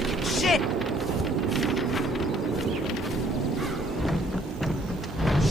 fucking shit!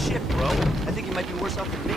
Shit, bro. I think you might be worse off than me.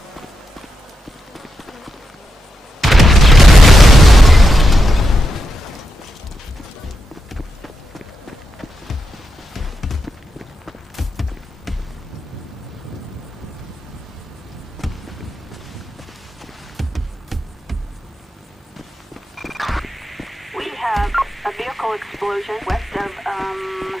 Vehicle explosion west of, um,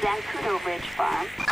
Zancudo Ridge Farm.